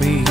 Mi.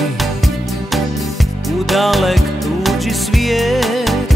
U dalek tuđi svijet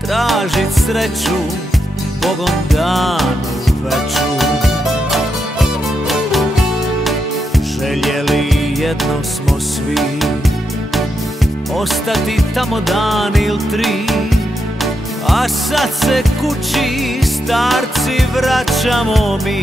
Tražit sreću Bogom danu veću. Željeli jedno smo svi Ostati tamo dan ili tri A sad se kući starci vraćamo mi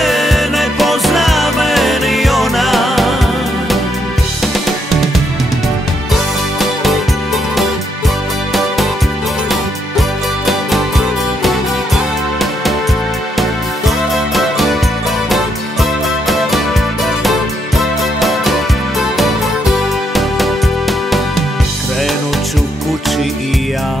kući i ja.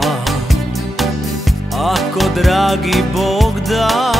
Ako dragi Bog da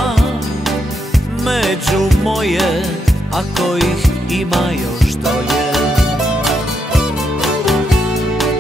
Među moje Ako ih ima još dolje.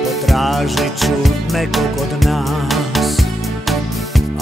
Potražit ću nekog od nas.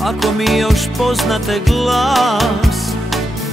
Ako mi još poznate glas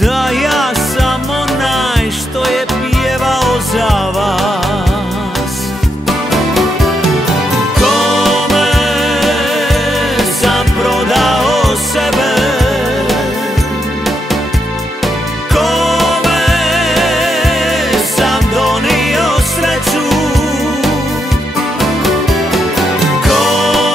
Da ja sam onaj što je